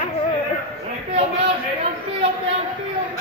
Downfield, downfield, downfield.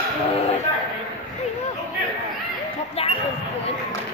Top that was good.